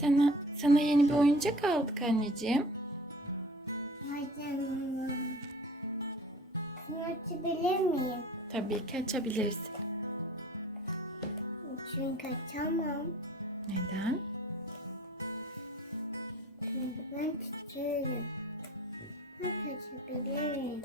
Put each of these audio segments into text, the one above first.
Sana, sana yeni bir oyuncak aldık anneciğim. Canına. Şunu açabilir miyim? Tabii ki açabilirsin. Çünkü açamam. Neden? Çünkü ben küçüğüm. Bak açabilirim.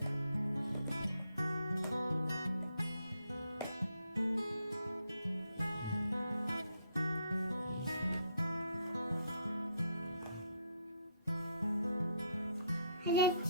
Aç.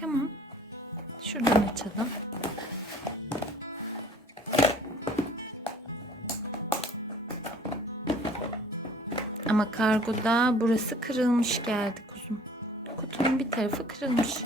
Tamam. Şuradan açalım. Ama kargoda burası kırılmış geldi kuzum. Kutunun bir tarafı kırılmış.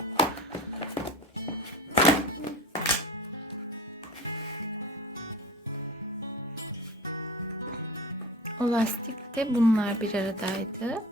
O lastikte bunlar bir aradaydı.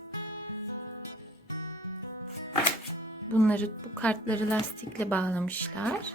Bunları bu kartları lastikle bağlamışlar.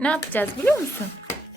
Ne yapacağız biliyor musun?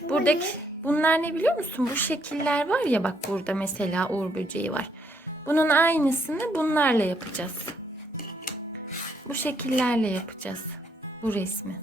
Buradaki bunlar ne biliyor musun? Bu şekiller var ya bak burada mesela uğur böceği var. Bunun aynısını bunlarla yapacağız. Bu şekillerle yapacağız bu resmi.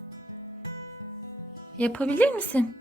Yapabilir misin?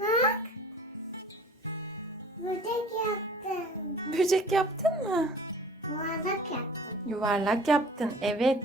Bak. Böcek yaptım. Böcek yaptın mı? Yuvarlak yaptım. Yuvarlak yaptın. Evet.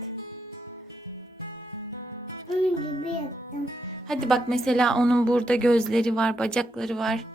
Onun gibi yaptım. Hadi bak mesela onun burada gözleri var, bacakları var.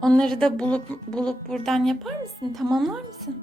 Onları da bulup bulup buradan yapar mısın? Tamamlar mısın?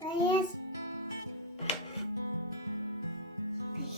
Beyaz.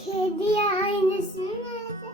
Hediye aynısını nerede?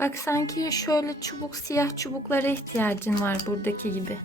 Bak sanki şöyle çubuk, siyah çubuklara ihtiyacın var buradaki gibi.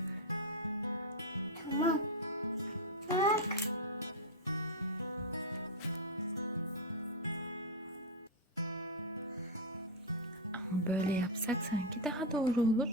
Tamam. Bak. Ama böyle yapsak sanki daha doğru olur.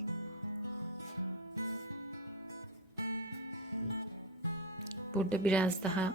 Burada biraz daha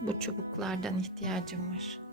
bu çubuklardan ihtiyacım var.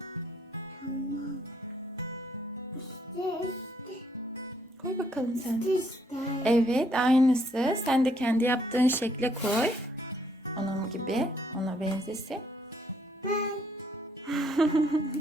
Koy bakalım sen. Evet aynısı. Sen de kendi yaptığın şekle koy. Onun gibi. Ona benzesin.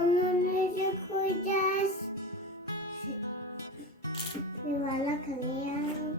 Bunu nereye koyacağız? Yuvarlak alayım.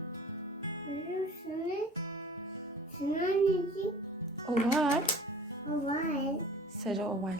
Görüyorsunuz. Şunu anneciğim. Oval. Oval. Sarı oval.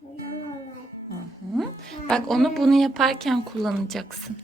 Şuradan oval. Hı hı. Bak onu bunu yaparken kullanacaksın.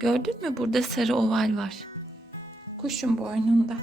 Gördün mü? Burada sarı oval var. Kuşun boynunda.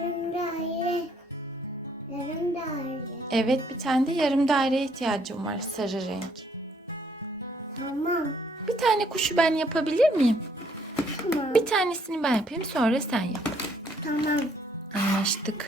Yarım daire. Yarım daire. Evet bir tane de yarım daire ihtiyacım var sarı renk. Tamam. Bir tane kuşu ben yapabilir miyim? Tamam. Bir tanesini ben yapayım sonra sen yap. Tamam. Anlaştık.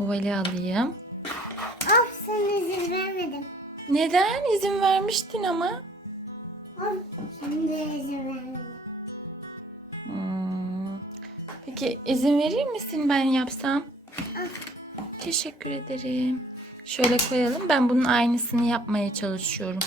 Ovali alayım. Of sen izin vermedim. Neden? izin vermiştin ama. Of sen de izin vermedin. Peki izin verir misin ben yapsam? Teşekkür ederim. Şöyle koyalım. Ben bunun aynısını yapmaya çalışıyorum.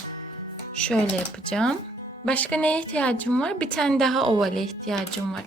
Şöyle yapacağım. Başka neye ihtiyacım var? Bir tane daha ovale ihtiyacım var.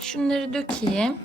Şunları dökeyim.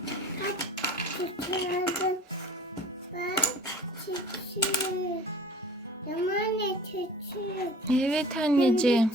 Evet anneciğim.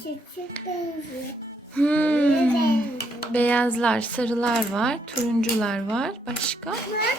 Hmm. Beyazlar, sarılar var, turuncular var. Başka? Bak.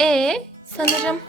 E sanırım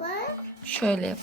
Bak. Şöyle.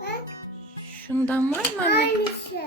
Bak. Şundan var mı anne? Aynısı.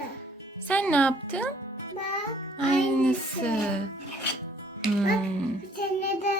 Sen ne yaptın? Bak. Aynısı. Hmm. Bir tane de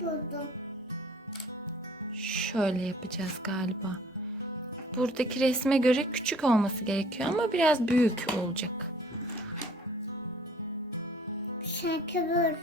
buldum. Şöyle yapacağız galiba. Buradaki resme göre küçük olması gerekiyor ama biraz büyük olacak. Şarkı bu.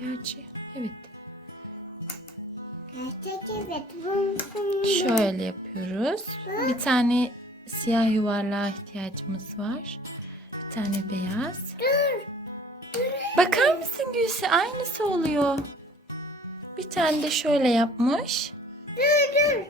Gerçi evet. Gerçek evet. Şöyle yapıyoruz. Bir tane siyah yuvarlığa ihtiyacımız var. Bir tane beyaz. Dur. Dur. Bakar mısın Gülse? Aynısı oluyor. Bir tane de şöyle yapmış. Dur dur.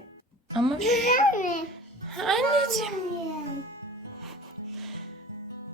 Ama şu... Anneciğim. Anne.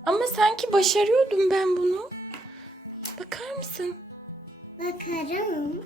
Ama sanki başarıyordum ben bunu. Bakar mısın? Bakarım.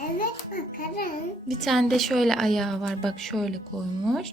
Evet bakarım. Bir tane de şöyle ayağı var. Bak şöyle koymuş.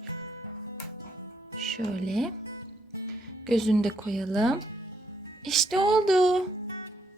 Şöyle. Gözünü de koyalım. İşte oldu.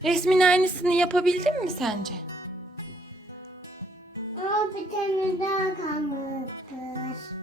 Resmin aynısını yapabildin mi sence? Ama bir tane daha kalmıştır.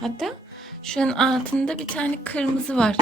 Hatta şunun altında bir tane kırmızı var.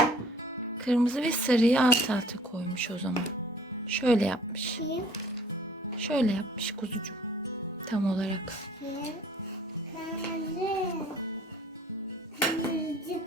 Kırmızı ve sarıyı alt alta koymuş o zaman. Şöyle yapmış. Şöyle yapmış kuzucuğum. Tam olarak. Kırmızı. Kırmızı.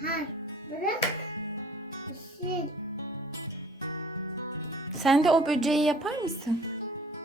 Ha bırak. Sen de o böceği yapar mısın?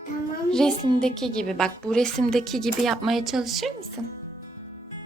Tamam. Resimdeki gibi. Bak bu resimdeki gibi yapmaya çalışır mısın?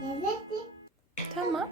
Evet. Tamam.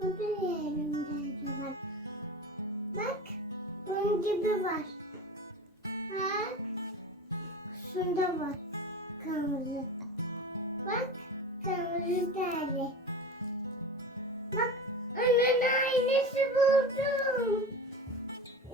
Bu bir yerimde de var. Bak. Bunun gibi var. Bak. Şunda var. Kırmızı. Bak. Kırmızı tane. Bak. Onun aynısı buldum.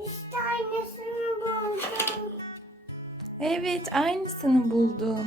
İşte aynısını buldum. Evet aynısını buldum.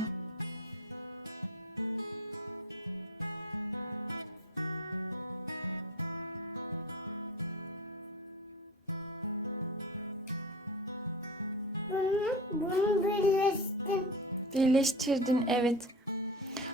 Bunu, bunu birleştim. Birleştirdin evet.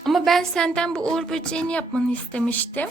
Ama ben senden bu uğur böceğini yapmanı istemiştim.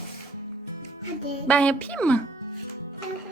Hadi. Ben yapayım mı?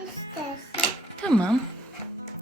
İstersen. Tamam.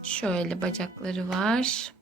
Şöyle bacakları var.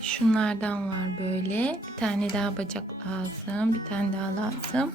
Şunlardan var böyle. Bir tane daha bacak lazım. Bir tane daha lazım.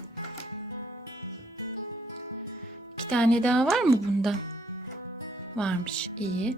İki tane daha var mı bundan? Varmış. iyi.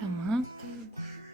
Tamam.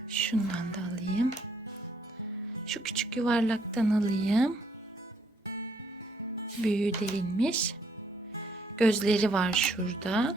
Şundan da alayım. Şu küçük yuvarlaktan alayım. Büyüğü değilmiş. Gözleri var şurada.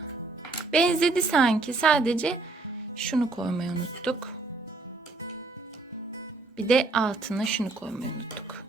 Benzedi sanki. Sadece şunu koymayı unuttuk. Bir de altına şunu koymayı unuttuk.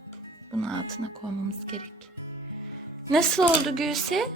Bunu altına koymamız gerek. Nasıl oldu Gülse?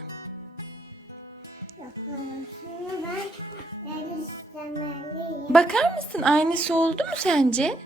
Bakar mısın? Aynısı oldu mu sence?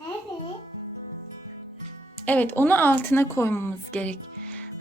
Evet. Evet onu altına koymamız gerek.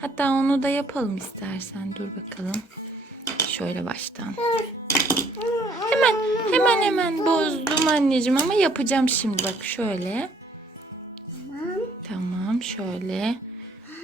Hatta onu da yapalım istersen. Dur bakalım. Şöyle baştan. Hemen hemen hemen bozdum anneciğim ama yapacağım şimdi bak şöyle. Tamam. Tamam şöyle.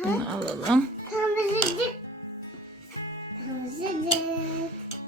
Bunu alalım.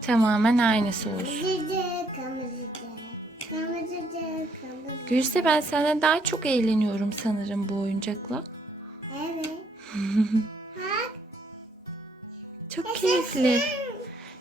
Tamamen aynısı olsun. Gülse ben senden daha çok eğleniyorum sanırım bu oyuncakla. Evet. Çok keyifli.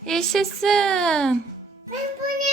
Yaşasın. Ben bunu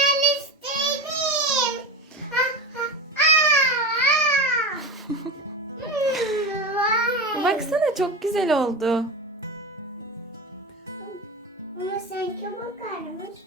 vay. Baksana çok güzel oldu. Ama sanki bakarmış.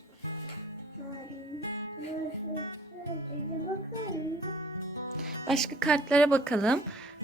Başka kartlara bakalım.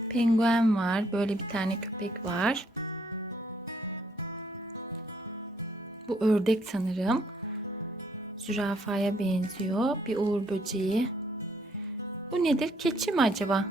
Penguen var. Böyle bir tane köpek var. Bu ördek sanırım. Zürafaya benziyor. Bir uğur böceği. Bu nedir? Keçi mi acaba?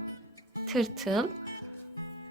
Tırtıl.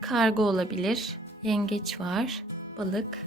Karga olabilir. Yengeç var. Balık.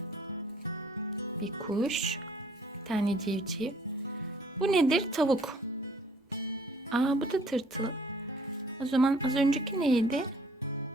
Bir kuş. Bir tane civciv. Bu nedir? Tavuk. Aa bu da tırtıl. O zaman az önceki neydi?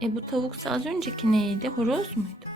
E bu tavuksa az önceki neydi? Horoz muydu?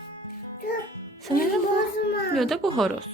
Sanırım bu. Ya da bu horoz.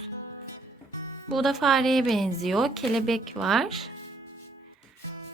Bu da fareye benziyor. Kelebek var.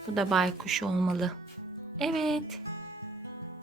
Bu da baykuş olmalı. Evet.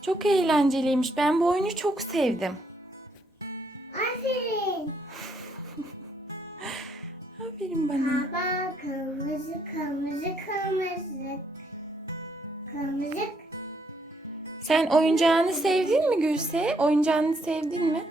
Çok eğlenceliymiş. Ben bu oyunu çok sevdim. Aferin. Aferin bana. Baba kırmızı kırmızı kırmızı. Kırmızı. Sen oyuncağını sevdin mi Gülse? Oyuncağını sevdin mi?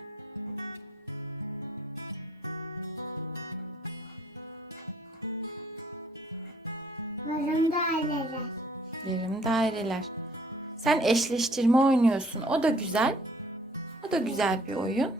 Varım daireler. Yarım daireler. Sen eşleştirme oynuyorsun. O da güzel. O da güzel bir oyun.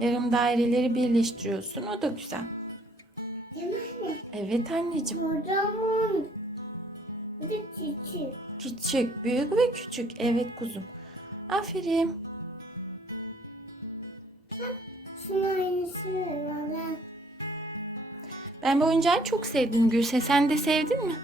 Yarım daireleri birleştiriyorsun. O da güzel. Değil mi anne? Evet anneciğim. Kocaman. Bir de küçük. Küçük, büyük ve küçük. Evet kuzum. Aferin. Ben bu oyuncağı çok sevdim Gülse. Sen de sevdin mi?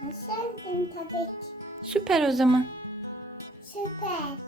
Ben sevdim tabii ki. Süper o zaman. Süper.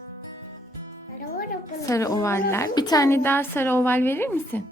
Sarı ovaller. Bir tane daha sarı oval verir misin?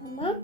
Tamam.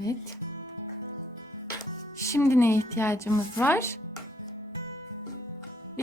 Evet. Şimdi neye ihtiyacımız var?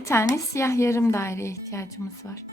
Bir tane siyah yarım daireye ihtiyacımız var.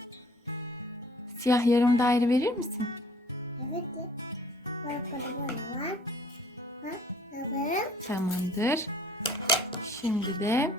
Siyah yarım daire verir misin? Evet. Tamamdır. Şimdi de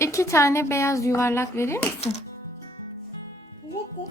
iki tane beyaz yuvarlak verir misin? Evet.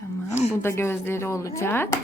Tamam. Bu da gözleri olacak.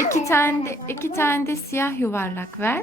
İki tane de, iki tane de siyah yuvarlak ver.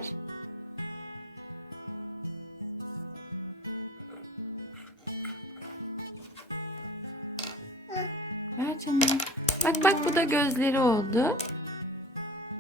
Ver canım. Bak bak bu da gözleri oldu.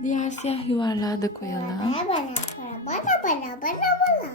Diğer siyah yuvarlağı da koyalım. Bana bana bana bana bana bana bana.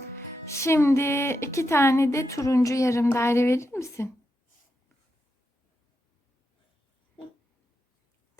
Şimdi iki tane de turuncu yarım daire verir misin?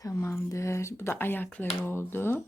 Tamamdır. Bu da ayakları oldu.